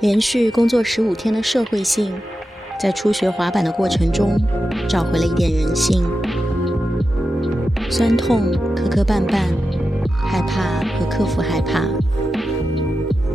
连续工作十五天的社会性，在初学滑板的过程中找回了一点人性。酸痛、磕磕绊绊，害怕和克服害怕，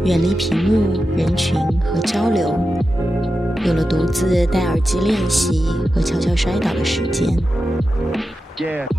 远离屏幕、人群和交流，有了独自戴耳机练习和悄悄摔倒的时间。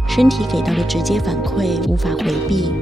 身体给到的直接反馈无法回避，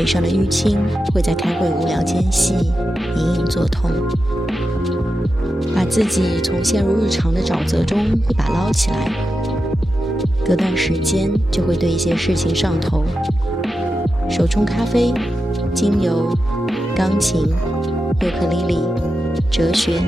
腿上的淤青会在开会无聊间隙隐隐作痛。把自己从陷入日常的沼泽中一把捞起来，隔段时间就会对一些事情上头。手冲咖啡、精油、钢琴、尤克里里、哲学。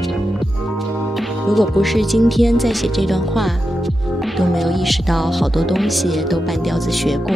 如果不是今天在写这段话。都没有意识到，好多东西都半吊子学过，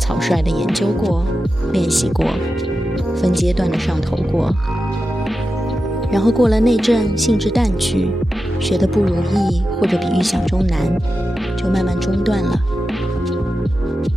草率的研究过，练习过，分阶段的上头过，然后过了那阵兴致淡去，学的不如意或者比预想中难，就慢慢中断了。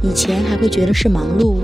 以前还会觉得是忙碌，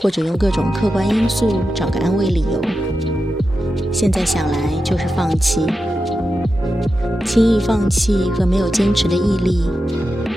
或者用各种客观因素找个安慰理由，现在想来就是放弃。轻易放弃和没有坚持的毅力，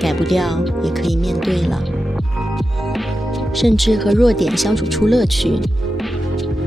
改不掉也可以面对了。甚至和弱点相处出乐趣，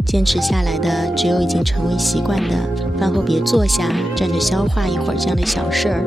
坚持下来的只有已经成为习惯的饭后别坐下站着消化一会儿这样的小事儿，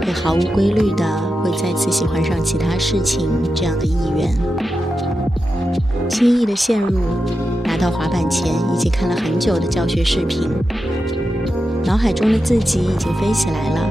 会毫无规律的会再次喜欢上其他事情这样的意愿。轻易的陷入拿到滑板前已经看了很久的教学视频。脑海中的自己已经飞起来了，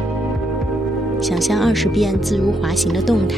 想象二十遍自如滑行的动态，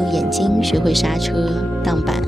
用眼睛学会刹车、荡板，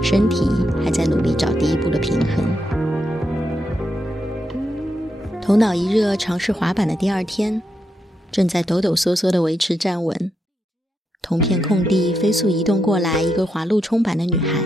身体还在努力找第一步的平衡。头脑一热，尝试滑板的第二天，正在抖抖嗦嗦地维持站稳，同片空地飞速移动过来一个滑路冲板的女孩，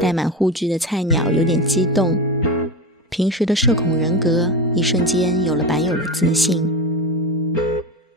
戴满护具的菜鸟有点激动。平时的社恐人格，一瞬间有了板友的自信。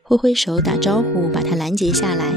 挥挥手打招呼，把他拦截下来，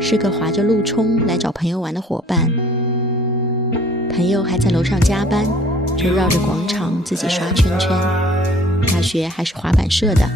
是个划着路冲来找朋友玩的伙伴。朋友还在楼上加班，就绕着广场自己刷圈圈。大学还是滑板社的。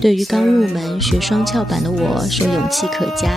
对于刚入门学双翘板的我，说勇气可嘉。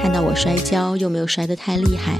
看到我摔跤又没有摔得太厉害，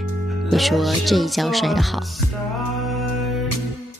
会说这一跤摔得好。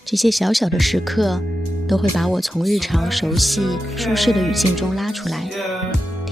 这些小小的时刻，都会把我从日常熟悉、舒适的语境中拉出来，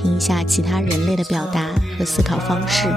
听一下其他人类的表达和思考方式。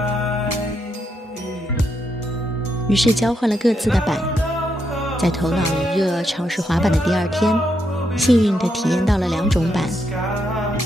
于是交换了各自的板，在头脑一热尝试滑板的第二天，幸运地体验到了两种板：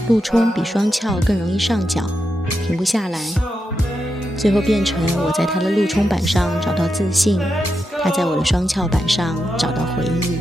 路冲比双翘更容易上脚，停不下来。最后变成我在他的路冲板上找到自信。他在我的双翘板上找到回忆，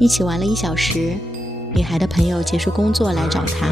一起玩了一小时。女孩的朋友结束工作来找她，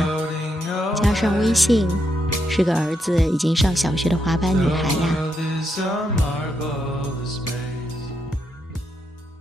加上微信，是个儿子已经上小学的滑板女孩呀。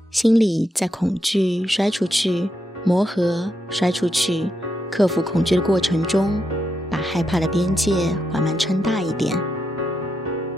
心里在恐惧摔出去，磨合摔出去，克服恐惧的过程中，把害怕的边界缓慢撑大一点。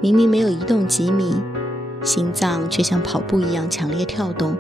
明明没有移动几米。心脏却像跑步一样强烈跳动，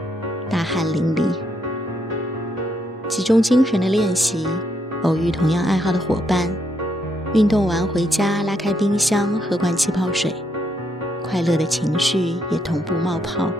大汗淋漓。集中精神的练习，偶遇同样爱好的伙伴，运动完回家拉开冰箱喝罐气泡水，快乐的情绪也同步冒泡。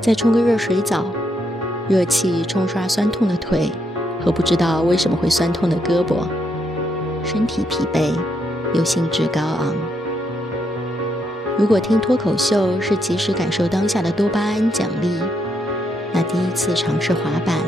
再冲个热水澡，热气冲刷酸痛的腿和不知道为什么会酸痛的胳膊，身体疲惫又兴致高昂。如果听脱口秀是及时感受当下的多巴胺奖励，那第一次尝试滑板，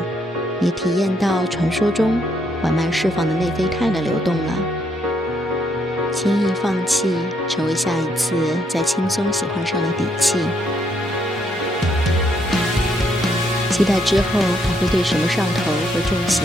也体验到传说中缓慢释放的内啡肽的流动了。轻易放弃，成为下一次再轻松喜欢上的底气。期待之后还会对什么上头和中邪？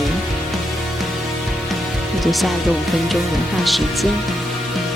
那就下一个五分钟文化时间，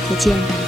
再见。